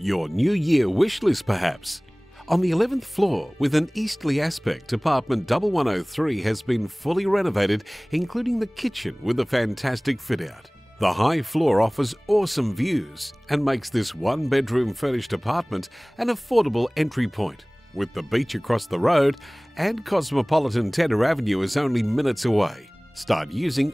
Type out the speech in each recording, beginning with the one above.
Your New Year wish list, perhaps? On the 11th floor, with an easterly aspect, apartment 1103 has been fully renovated, including the kitchen with a fantastic fit out. The high floor offers awesome views and makes this one bedroom furnished apartment an affordable entry point. With the beach across the road and cosmopolitan Tedder Avenue is only minutes away. Start using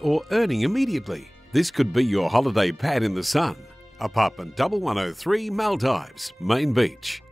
or earning immediately. This could be your holiday pad in the sun. Apartment 1103 Maldives, Main Beach.